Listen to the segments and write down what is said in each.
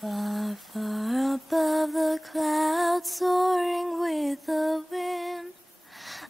Far, far above the clouds, soaring with the wind,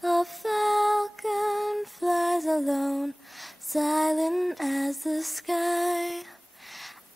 a falcon flies alone, silent as the sky.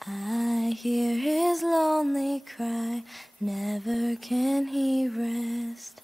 I hear his lonely cry, never can he rest.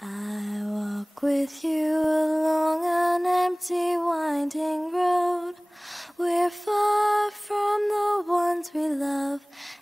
I walk with you along an empty, winding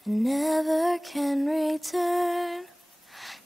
never can return.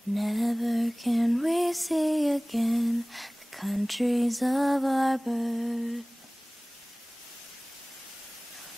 Never can we see again the countries of our birth.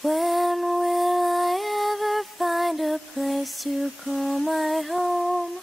When will I ever find a place to call my home?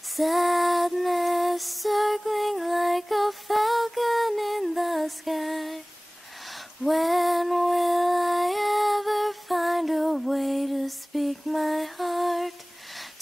Sadness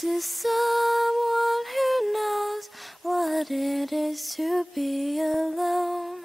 to someone who knows what it is to be alone?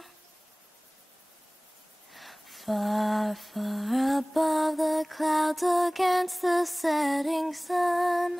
Far, far above the clouds against the setting sun,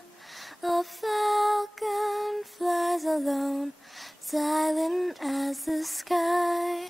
a falcon flies alone, silent as the sky.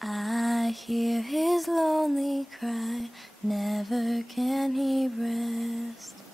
I hear his lonely cry, never can he rest.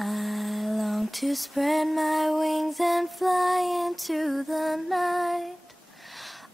I long to spread my wings and fly into the night.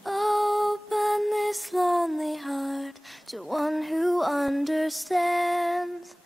Open this lonely heart to one who understands.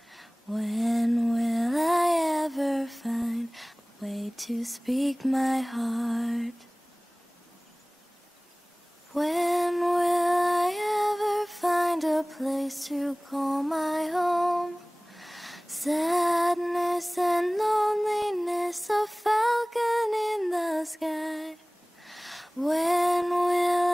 When will I ever find a way to speak my heart?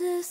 to